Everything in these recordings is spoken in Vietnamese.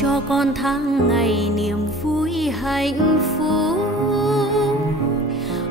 cho con tháng ngày niềm vui hạnh phúc.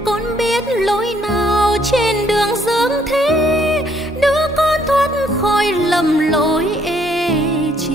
Con biết lối nào trên đường dưỡng thế đưa con thoát khỏi lầm lỗi ê chề.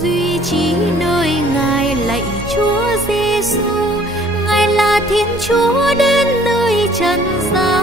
Duy chỉ nơi ngài lạy chúa giêsu ngài là thiên chúa đến nơi trần gian.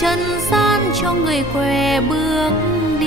Trần gian cho người què bước đi.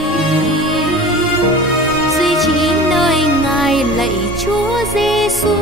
Duy chỉ nơi ngài lạy chúa giêsu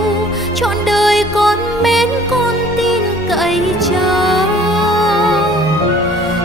trọn đời con mến con tin cậy chờ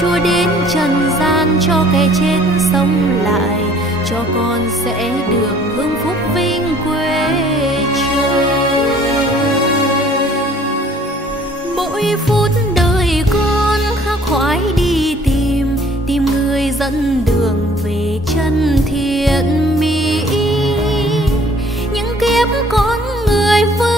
chúa đến trần gian cho kẻ chết sống lại, cho con sẽ được hưởng phúc vinh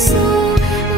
giêsu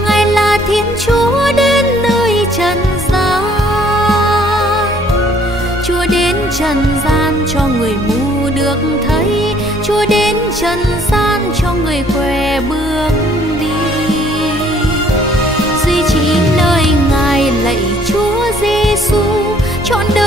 ngài là thiên chúa đến nơi trần gian. Chúa đến trần gian cho người mù được thấy. Chúa đến trần gian cho người què bước đi. Duy chỉ nơi ngài lạy chúa giêsu chọn đời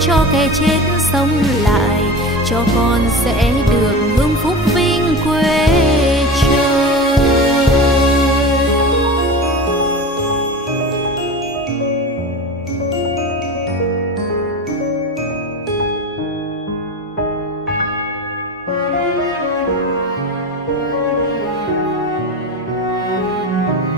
cho kẻ chết sống lại cho con sẽ được hưởng phúc vinh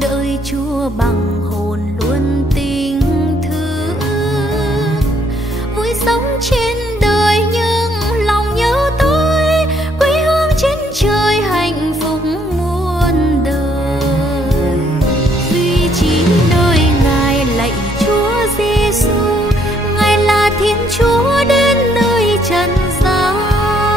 chờ đợi chúa bằng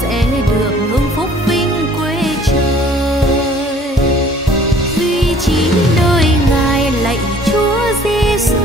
sẽ được hưởng phúc vinh quê trời. Duy chỉ nơi ngài lạy chúa giêsu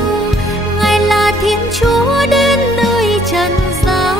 ngài là thiên chúa đến nơi trần gian.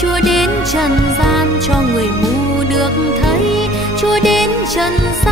Chúa đến trần gian cho người mù được thấy, chúa đến trần gian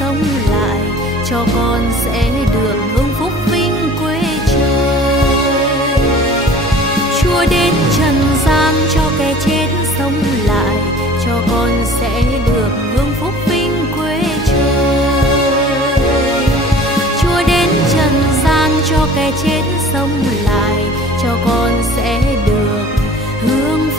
sống lại cho con sẽ được